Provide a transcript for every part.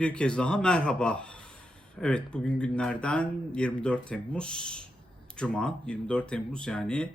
Bir kez daha merhaba. Evet bugün günlerden 24 Temmuz Cuma. 24 Temmuz yani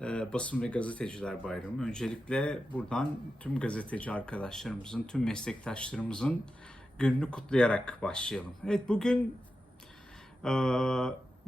e, Basın ve Gazeteciler Bayramı. Öncelikle buradan tüm gazeteci arkadaşlarımızın, tüm meslektaşlarımızın gününü kutlayarak başlayalım. Evet bugün e,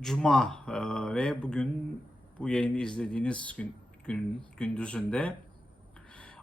Cuma e, ve bugün bu yayını izlediğiniz gün, günün gündüzünde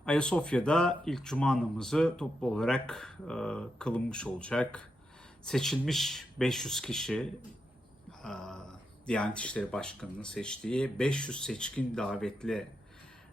Ayasofya'da ilk cuma namazı toplu olarak e, kılınmış olacak. Seçilmiş 500 kişi, e, Diyanet İşleri Başkanı'nın seçtiği 500 seçkin davetli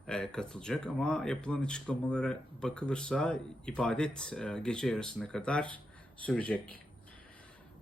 e, katılacak. Ama yapılan açıklamalara bakılırsa ibadet e, gece yarısına kadar sürecek.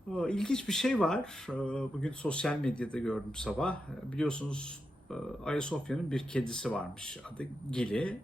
E, İlginç bir şey var. E, Bugün sosyal medyada gördüm sabah. E, Biliyorsunuz e, Ayasofya'nın bir kedisi varmış. Adı Gili.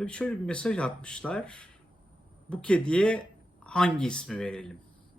Ve şöyle bir mesaj atmışlar. Bu kediye hangi ismi verelim?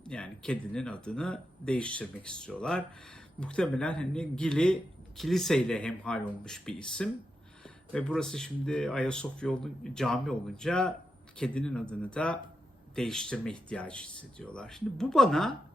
Yani kedinin adını değiştirmek istiyorlar. Muhtemelen hani Gili kiliseyle hemhal olmuş bir isim. Ve burası şimdi Ayasofya olun, cami olunca kedinin adını da değiştirme ihtiyacı hissediyorlar. Şimdi bu bana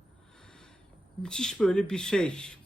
müthiş böyle bir şey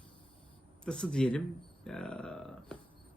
nasıl diyelim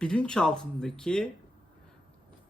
bilinç altındaki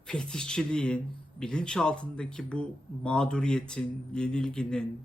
fetişçiliğin, bilinç altındaki bu mağduriyetin, yenilginin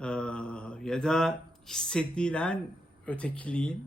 eee, ya da hissedilen ötekiliğin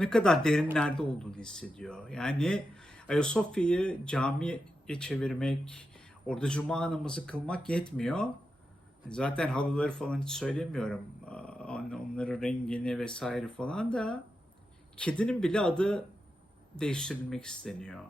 ne kadar derinlerde olduğunu hissediyor. Yani Ayasofya'yı camiye çevirmek, orada cuma namazı kılmak yetmiyor. Zaten halıları falan hiç söylemiyorum. Hani Onların rengini vesaire falan da kedinin bile adı değiştirilmek isteniyor.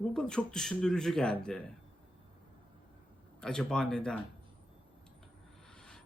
Bu bana çok düşündürücü geldi. Acaba neden?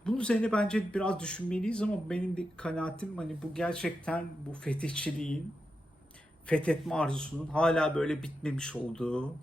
Bunun üzerine bence biraz düşünmeliyiz ama benim bir kanaatim hani bu gerçekten bu fetihçiliğin, fethetme arzusunun hala böyle bitmemiş olduğu,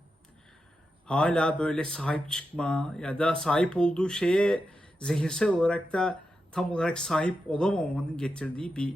hala böyle sahip çıkma ya da sahip olduğu şeye zihinsel olarak da tam olarak sahip olamamanın getirdiği bir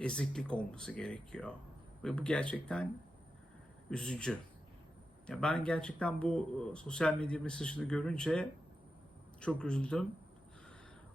eziklik olması gerekiyor. Ve bu gerçekten üzücü. Ya ben gerçekten bu e, sosyal medya mesajını görünce çok üzüldüm.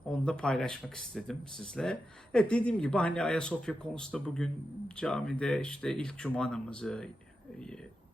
Onu da paylaşmak istedim sizle. Evet dediğim gibi hani Ayasofya konusunda bugün camide işte ilk cuma namazı e,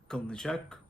kılınacak.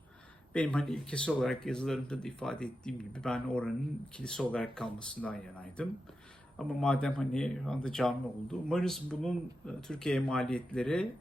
Benim hani ilkesi olarak yazılarımda da ifade ettiğim gibi ben oranın kilise olarak kalmasından yanaydım. Ama madem hani şu anda cami oldu, umarız bunun e, Türkiye'ye maliyetleri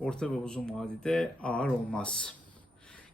orta ve uzun vadede ağır olmaz.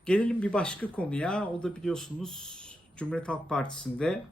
Gelelim bir başka konuya. O da biliyorsunuz Cumhuriyet Halk Partisi'nde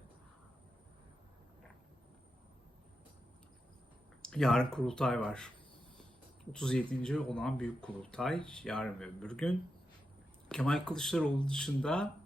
yarın kurultay var. 37. olan büyük kurultay yarın ve öbür gün. Kemal Kılıçdaroğlu dışında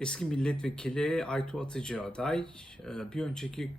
eski milletvekili Aytu Atıcı aday. Ee, Bir önceki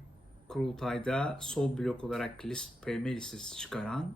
kurultayda sol blok olarak list, PM listesi çıkaran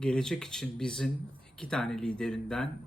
gelecek için bizim iki tane liderinden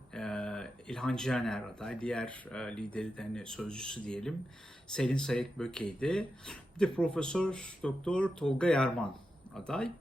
İlhan Cihaner aday, diğer lideri de hani sözcüsü diyelim Selin Sayık Böke'ydi. Bir de Profesör Doktor Tolga Yarman aday.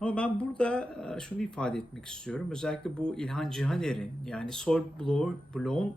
Ama ben burada şunu ifade etmek istiyorum. Özellikle bu İlhan Cihaner'in yani Sol Blo- Bloğ'un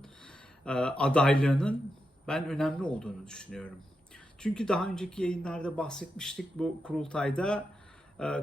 e, adaylığının ben önemli olduğunu düşünüyorum. Çünkü daha önceki yayınlarda bahsetmiştik bu kurultayda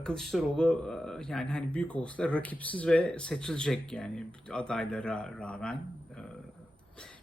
Kılıçdaroğlu e, yani hani büyük olasılıkla rakipsiz ve seçilecek yani adaylara rağmen. E,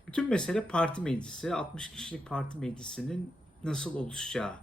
Bütün mesele parti meclisi, 60 kişilik parti meclisinin nasıl oluşacağı.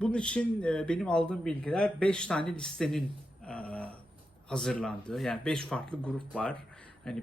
Bunun için e, benim aldığım bilgiler 5 tane listenin e, hazırlandığı. Yani 5 farklı grup var. Hani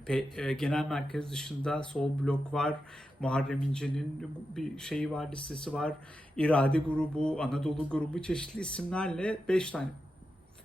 genel merkez dışında sol blok var. Muharrem İnce'nin bir şeyi var, listesi var. İrade grubu, Anadolu grubu çeşitli isimlerle 5 tane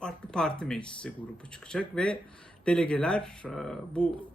farklı parti meclisi grubu çıkacak ve delegeler e, bu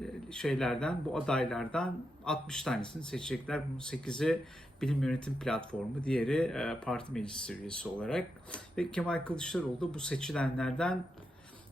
e, şeylerden, bu adaylardan 60 tanesini seçecekler. Bunun 8'i Bilim Yönetim Platformu, diğeri e, parti meclisi üyesi olarak. Ve Kemal Kılıçdaroğlu da bu seçilenlerden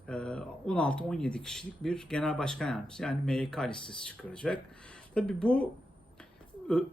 e, 16-17 kişilik bir genel başkan yardımcısı yani MYK listesi çıkaracak. Tabii bu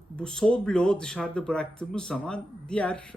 bu sol bloğu dışarıda bıraktığımız zaman diğer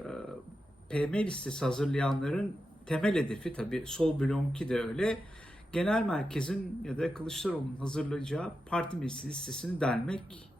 PM listesi hazırlayanların temel hedefi tabii sol bloğunki de öyle. Genel merkezin ya da Kılıçdaroğlu'nun hazırlayacağı parti meclisi listesini delmek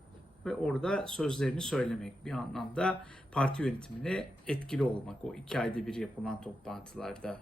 ve orada sözlerini söylemek. Bir anlamda parti yönetimine etkili olmak o iki ayda bir yapılan toplantılarda.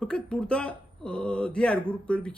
Fakat burada e, diğer grupları bir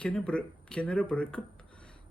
kenara bırakıp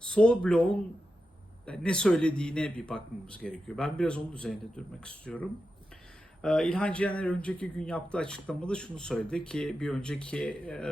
sol bloğun ne söylediğine bir bakmamız gerekiyor. Ben biraz onun üzerinde durmak istiyorum. Ee, İlhan Cihaner önceki gün yaptığı açıklamada şunu söyledi ki bir önceki e,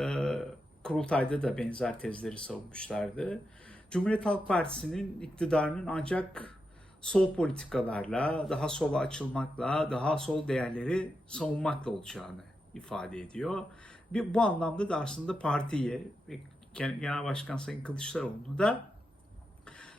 kurultayda da benzer tezleri savunmuşlardı. Cumhuriyet Halk Partisi'nin iktidarının ancak sol politikalarla, daha sola açılmakla, daha sol değerleri savunmakla olacağını ifade ediyor. Bir, bu anlamda da aslında partiye ve Genel Başkan Sayın Kılıçdaroğlu'nu da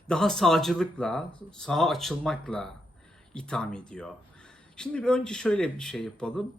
daha sağcılıkla, sağa açılmakla itham ediyor. Şimdi bir önce şöyle bir şey yapalım.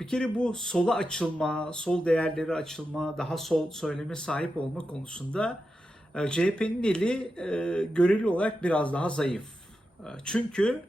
Bir kere bu sola açılma, sol değerlere açılma, daha sol söyleme sahip olma konusunda e, CHP'nin eli e, göreli olarak biraz daha zayıf. E, Çünkü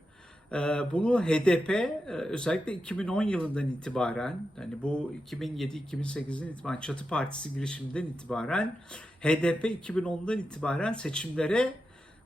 bunu HDP özellikle 2010 yılından itibaren hani bu 2007-2008'den itibaren Çatı Partisi girişiminden itibaren HDP 2010'dan itibaren seçimlere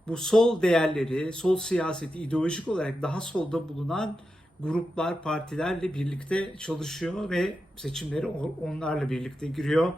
bu sol değerleri, sol siyaseti ideolojik olarak daha solda bulunan gruplar, partilerle birlikte çalışıyor ve seçimleri onlarla birlikte giriyor.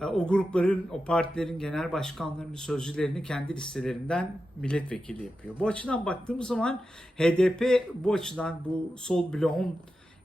E, O grupların, o partilerin genel başkanlarının sözcülerini kendi listelerinden milletvekili yapıyor. Bu açıdan baktığımız zaman HDP bu açıdan bu sol bloğun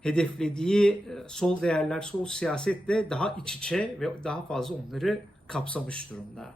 hedeflediği e, sol değerler, sol siyasetle daha iç içe ve daha fazla onları kapsamış durumda.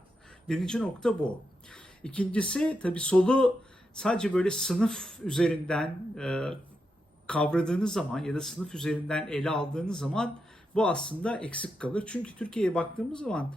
Birinci nokta bu. İkincisi tabii solu sadece böyle sınıf üzerinden e, kavradığınız zaman ya da sınıf üzerinden ele aldığınız zaman bu aslında eksik kalır. Çünkü Türkiye'ye baktığımız zaman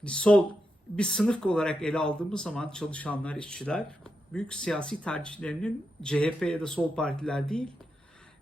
hani sol bir sınıf olarak ele aldığımız zaman çalışanlar, işçiler büyük siyasi tercihlerinin CHP ya da sol partiler değil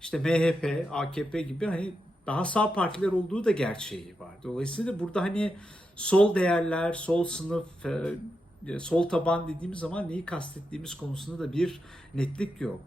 işte MHP, AKP gibi hani daha sağ partiler olduğu da gerçeği var. Dolayısıyla burada hani sol değerler, sol sınıf, e, sol taban dediğimiz zaman neyi kastettiğimiz konusunda da bir netlik yok.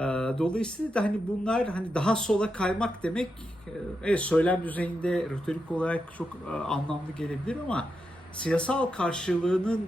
E, Dolayısıyla da hani bunlar hani daha sola kaymak demek e, evet söylem düzeyinde retorik olarak çok e, anlamlı gelebilir ama siyasal karşılığının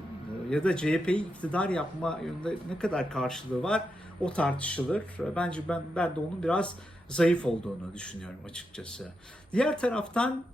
e, ya da CHP'yi iktidar yapma yönünde ne kadar karşılığı var o tartışılır. Bence ben ben de onun biraz zayıf olduğunu düşünüyorum açıkçası. Diğer taraftan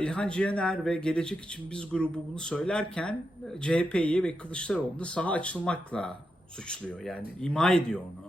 İlhan Cihaner ve Gelecek için Biz grubu bunu söylerken CHP'yi ve Kılıçdaroğlu'nu saha açılmakla suçluyor. Yani ima ediyor onu.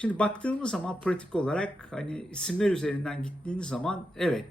Şimdi baktığımız zaman pratik olarak hani isimler üzerinden gittiğiniz zaman evet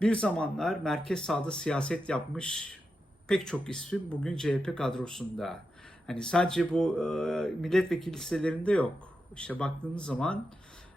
bir zamanlar merkez sağda siyaset yapmış pek çok isim bugün CHP kadrosunda. Hani sadece bu e, milletvekili listelerinde yok. İşte baktığınız zaman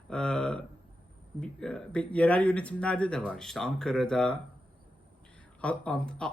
e, e, yerel yönetimlerde de var. İşte Ankara'da,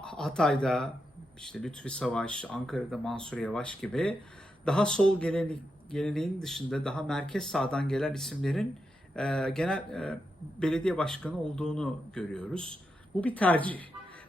Hatay'da, işte Lütfi Savaş, Ankara'da Mansur Yavaş gibi daha sol gelenek, geleneğin dışında daha merkez sağdan gelen isimlerin e, genel e, belediye başkanı olduğunu görüyoruz. Bu bir tercih.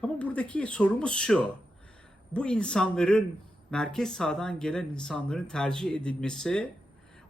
Ama buradaki sorumuz şu. Bu insanların merkez sağdan gelen insanların tercih edilmesi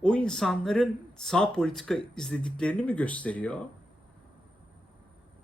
o insanların sağ politika izlediklerini mi gösteriyor?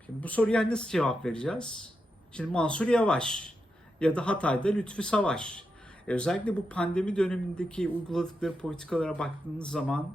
Şimdi bu soruya nasıl cevap vereceğiz? Şimdi Mansur Yavaş ya da Hatay'da Lütfi Savaş. Özellikle bu pandemi dönemindeki uyguladıkları politikalara baktığınız zaman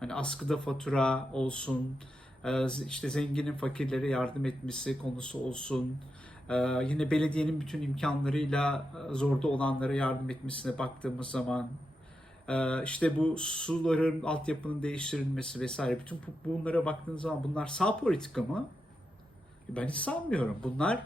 hani askıda fatura olsun, e, işte zenginin fakirlere yardım etmesi konusu olsun, e, yine belediyenin bütün imkanlarıyla e, zorda olanlara yardım etmesine baktığımız zaman işte bu suların altyapının değiştirilmesi vesaire bütün bu- bunlara baktığınız zaman bunlar sağ politika mı? Ben hiç sanmıyorum. Bunlar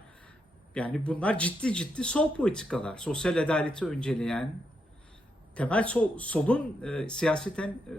yani bunlar ciddi ciddi sol politikalar. Sosyal adaleti önceleyen, temel sol, solun e, siyaseten e,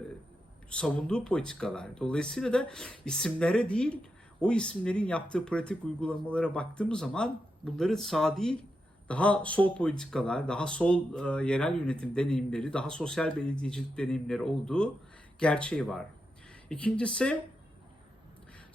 savunduğu politikalar. Dolayısıyla da isimlere değil, o isimlerin yaptığı pratik uygulamalara baktığımız zaman bunların sağ değil, daha sol politikalar, daha sol e, yerel yönetim deneyimleri, daha sosyal belediyecilik deneyimleri olduğu gerçeği var. İkincisi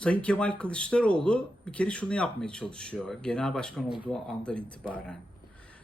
Sayın Kemal Kılıçdaroğlu bir kere şunu yapmaya çalışıyor genel başkan olduğu andan itibaren.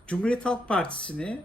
Cumhuriyet Halk Partisi'ni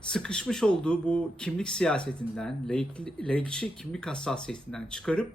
sıkışmış olduğu bu kimlik siyasetinden, laik, laikçi kimlik hassasiyetinden çıkarıp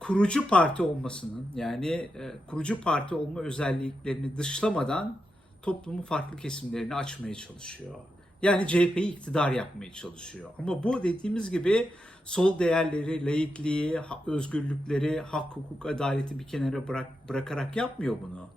kurucu parti olmasının yani e, kurucu parti olma özelliklerini dışlamadan toplumun farklı kesimlerini açmaya çalışıyor. Yani CHP'yi iktidar yapmaya çalışıyor. Ama bu dediğimiz gibi sol değerleri, laikliği, özgürlükleri, hak, hukuk, adaleti bir kenara bırak, bırakarak yapmıyor bunu.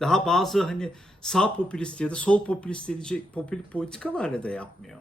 Daha bazı hani sağ popülist ya da sol popülist denilecek popül politikalarla da yapmıyor.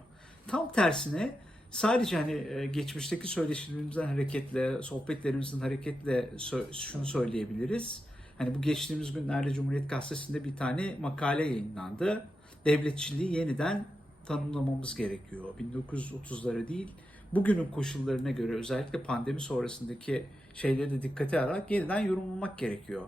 Tam tersine sadece hani e, geçmişteki söyleşilerimizden hareketle, sohbetlerimizin hareketle şunu söyleyebiliriz. Hani bu geçtiğimiz günlerde Cumhuriyet Gazetesi'nde bir tane makale yayınlandı. Devletçiliği yeniden tanımlamamız gerekiyor. 1930'lara değil, bugünün koşullarına göre özellikle pandemi sonrasındaki şeyleri de dikkate alarak yeniden yorumlamak gerekiyor.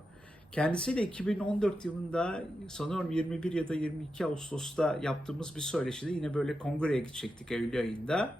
Kendisiyle 2014 yılında sanıyorum 21 ya da 22 Ağustos'ta yaptığımız bir söyleşide yine böyle kongreye gidecektik Eylül ayında.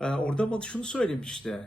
Ee, orada ama şunu söylemişti.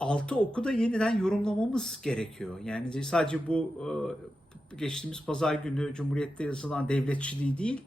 Altı oku da yeniden yorumlamamız gerekiyor. Yani sadece bu e, geçtiğimiz pazar günü Cumhuriyet'te yazılan devletçiliği değil,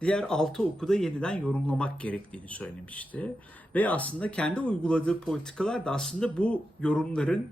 diğer altı oku da yeniden yorumlamak gerektiğini söylemişti. Ve aslında kendi uyguladığı politikalar da aslında bu yorumların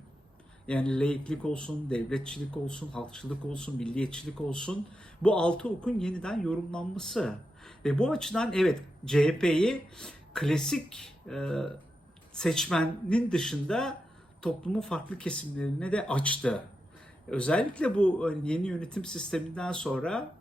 yani laiklik olsun, devletçilik olsun, halkçılık olsun, milliyetçilik olsun bu altı okun yeniden yorumlanması. Ve bu açıdan evet CHP'yi klasik e, seçmenin dışında toplumun farklı kesimlerine de açtı. Özellikle bu hani, yeni yönetim sisteminden sonra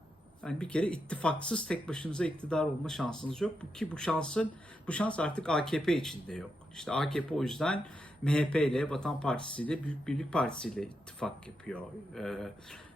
hani bir kere ittifaksız tek başınıza iktidar olma şansınız yok ki bu şansın bu şans artık AKP içinde yok. İşte AKP o yüzden MHP ile Vatan Partisi ile Büyük Birlik Partisi ile ittifak yapıyor. Ee,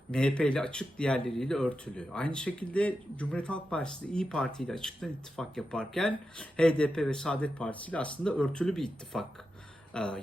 MHP ile açık diğerleriyle örtülü. Aynı şekilde Cumhuriyet Halk Partisi de İyi Parti ile açıktan ittifak yaparken HDP ve Saadet Partisi ile aslında örtülü bir ittifak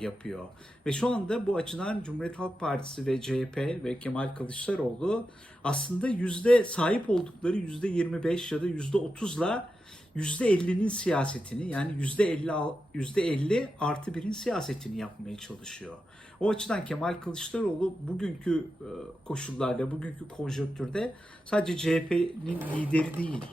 yapıyor. Ve şu anda bu açıdan Cumhuriyet Halk Partisi ve CHP ve Kemal Kılıçdaroğlu aslında yüzde sahip oldukları yüzde 25 ya da yüzde 30'la yüzde 50'nin siyasetini yani yüzde 50 al- yüzde 50 artı birin siyasetini yapmaya çalışıyor. O açıdan Kemal Kılıçdaroğlu bugünkü e, koşullarda, bugünkü konjonktürde sadece CHP'nin lideri değil.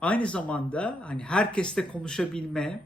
Aynı zamanda hani herkesle konuşabilme,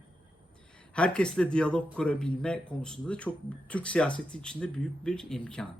herkesle diyalog kurabilme konusunda da çok Türk siyaseti içinde büyük bir imkan.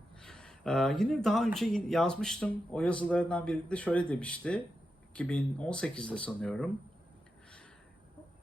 Ee, yine daha önce yazmıştım. O yazılarından birinde şöyle demişti. 2018'de sanıyorum.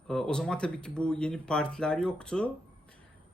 Ee, o zaman tabii ki bu yeni partiler yoktu.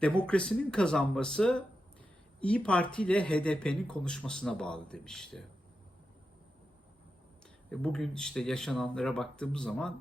Demokrasinin kazanması İyi Parti ile HDP'nin konuşmasına bağlı demişti. E, Bugün işte yaşananlara baktığımız zaman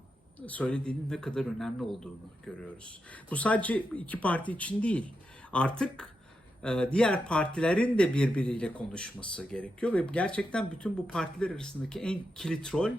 söylediğinin ne kadar önemli olduğunu görüyoruz. Bu sadece iki parti için değil. Artık e, diğer partilerin de birbiriyle konuşması gerekiyor ve gerçekten bütün bu partiler arasındaki en kilit rol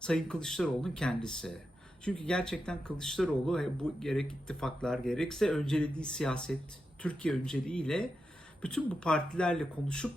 Sayın Kılıçdaroğlu'nun kendisi. Çünkü gerçekten Kılıçdaroğlu e, bu gerek ittifaklar gerekse öncelediği siyaset Türkiye önceliğiyle bütün bu partilerle konuşup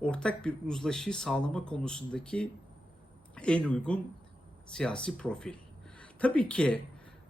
ortak bir uzlaşıyı sağlama konusundaki en uygun siyasi profil. Tabii ki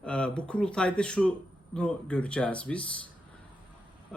e, bu kurultayda şunu göreceğiz biz. E,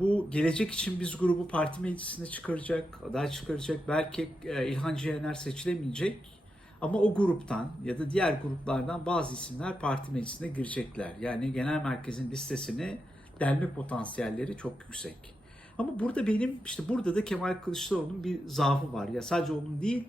Bu gelecek için biz grubu parti meclisine çıkaracak, aday çıkaracak. Belki e, İlhan Cihaner seçilemeyecek. Ama o gruptan ya da diğer gruplardan bazı isimler parti meclisine girecekler. Yani genel merkezin listesini delme potansiyelleri çok yüksek. Ama burada benim işte burada da Kemal Kılıçdaroğlu'nun bir zaafı var. Ya sadece onun değil,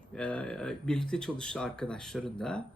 birlikte çalıştığı arkadaşların da.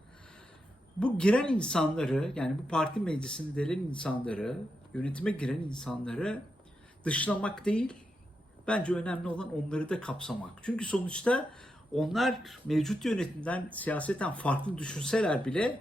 Bu giren insanları yani bu parti meclisini delen insanları, yönetime giren insanları dışlamak değil. Bence önemli olan onları da kapsamak. Çünkü sonuçta onlar mevcut yönetimden siyaseten farklı düşünseler bile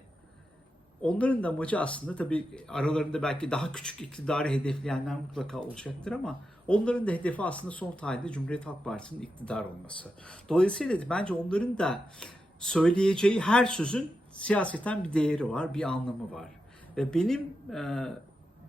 onların da amacı aslında tabii aralarında belki daha küçük iktidarı hedefleyenler mutlaka olacaktır ama onların da hedefi aslında son tarihte Cumhuriyet Halk Partisi'nin iktidar olması. Dolayısıyla bence onların da söyleyeceği her sözün siyaseten bir değeri var, bir anlamı var. Ve benim e,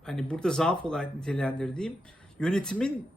hani burada zaaf olarak nitelendirdiğim yönetimin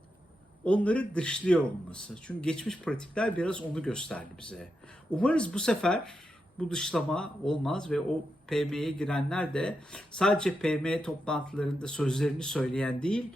onları dışlıyor olması. Çünkü geçmiş pratikler biraz onu gösterdi bize. Umarız bu sefer bu dışlama olmaz ve o PM'ye girenler de sadece PM toplantılarında sözlerini söyleyen değil,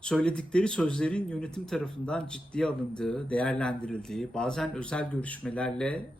söyledikleri sözlerin yönetim tarafından ciddiye alındığı, değerlendirildiği, bazen özel görüşmelerle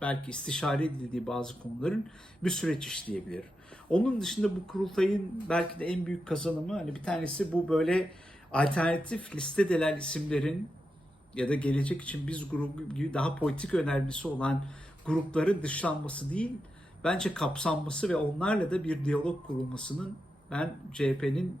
belki istişare edildiği bazı konuların bir süreç işleyebilir. Onun dışında bu kurultayın belki de en büyük kazanımı hani bir tanesi bu böyle alternatif listedeler isimlerin ya da gelecek için biz grubu gibi daha politik önermesi olan grupların dışlanması değil, bence kapsanması ve onlarla da bir diyalog kurulmasının ben CHP'nin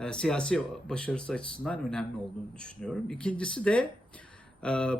e, siyasi başarısı açısından önemli olduğunu düşünüyorum. İkincisi de e,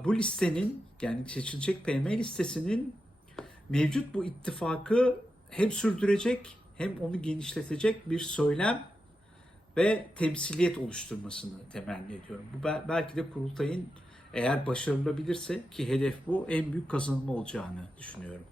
bu listenin yani seçilecek PM listesinin mevcut bu ittifakı hem sürdürecek hem onu genişletecek bir söylem ve temsiliyet oluşturmasını temenni ediyorum. Bu bel- belki de kurultayın eğer başarılabilirse ki hedef bu en büyük kazanımı olacağını düşünüyorum.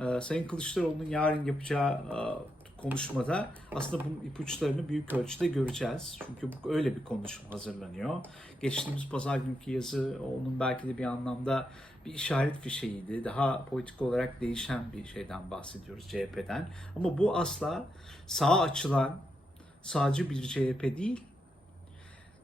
Ee, Sayın Kılıçdaroğlu'nun yarın yapacağı konuşmada aslında bunun ipuçlarını büyük ölçüde göreceğiz. Çünkü bu öyle bir konuşma hazırlanıyor. Geçtiğimiz pazar günkü yazı onun belki de bir anlamda bir işaret fişeğiydi. Daha politik olarak değişen bir şeyden bahsediyoruz CHP'den. Ama bu asla sağa açılan sağcı bir CHP değil.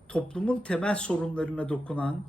Toplumun temel sorunlarına dokunan,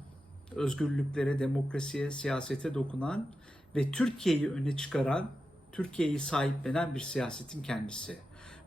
özgürlüklere, demokrasiye, siyasete dokunan ve Türkiye'yi öne çıkaran, Türkiye'yi sahiplenen bir siyasetin kendisi.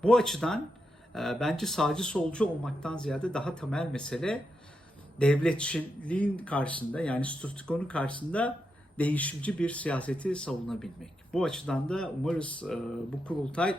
Bu açıdan e, bence sağcı solcu olmaktan ziyade daha temel mesele devletçiliğin karşısında yani statükonun karşısında değişimci bir siyaseti savunabilmek. Bu açıdan da umarız e, bu kurultay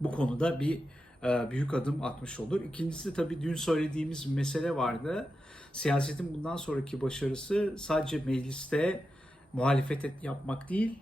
bu konuda bir e, büyük adım atmış olur. İkincisi tabii dün söylediğimiz mesele vardı. Siyasetin bundan sonraki başarısı sadece mecliste muhalefet et- yapmak değil,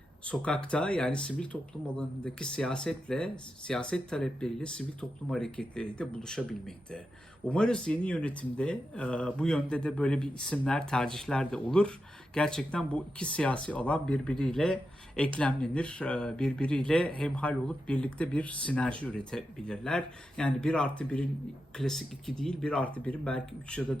sokakta yani sivil toplum alanındaki siyasetle, siyaset talepleriyle sivil toplum hareketleriyle buluşabilmekte. Umarız yeni yönetimde e, bu yönde de böyle bir isimler, tercihler de olur. Gerçekten bu iki siyasi alan birbiriyle eklemlenir, e, birbiriyle hemhal olup birlikte bir sinerji üretebilirler. Yani 1 artı 1'in klasik 2 değil, 1 artı 1'in belki 3 ya da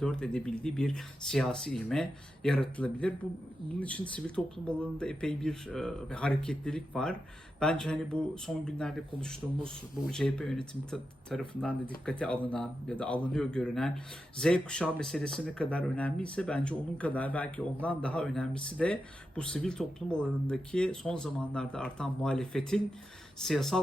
4 edebildiği bir siyasi ilme yaratılabilir. Bu, bunun için sivil toplum alanında epey bir, e, bir hareketlilik var. Bence hani bu son günlerde konuştuğumuz bu CHP yönetimi ta- tarafından da dikkate alınan ya da alınıyor görünen Z kuşağı meselesi ne kadar önemliyse bence onun kadar belki ondan daha önemlisi de bu sivil toplum alanındaki son zamanlarda artan muhalefetin siyasal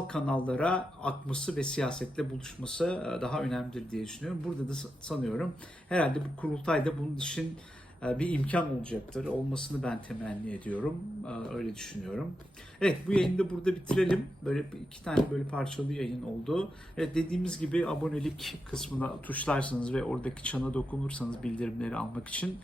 kanallara akması ve siyasetle buluşması e, daha önemlidir diye düşünüyorum. Burada da sa- sanıyorum herhalde bu kurultayda bunun için e, bir imkan olacaktır. Olmasını ben temenni ediyorum. E, Öyle düşünüyorum. Evet bu yayını da burada bitirelim. Böyle iki tane böyle parçalı yayın oldu. Evet dediğimiz gibi abonelik kısmına tuşlarsanız ve oradaki çana dokunursanız bildirimleri almak için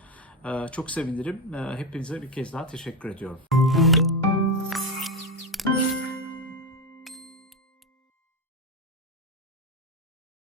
çok sevinirim. E, Hepinize bir kez daha teşekkür ediyorum.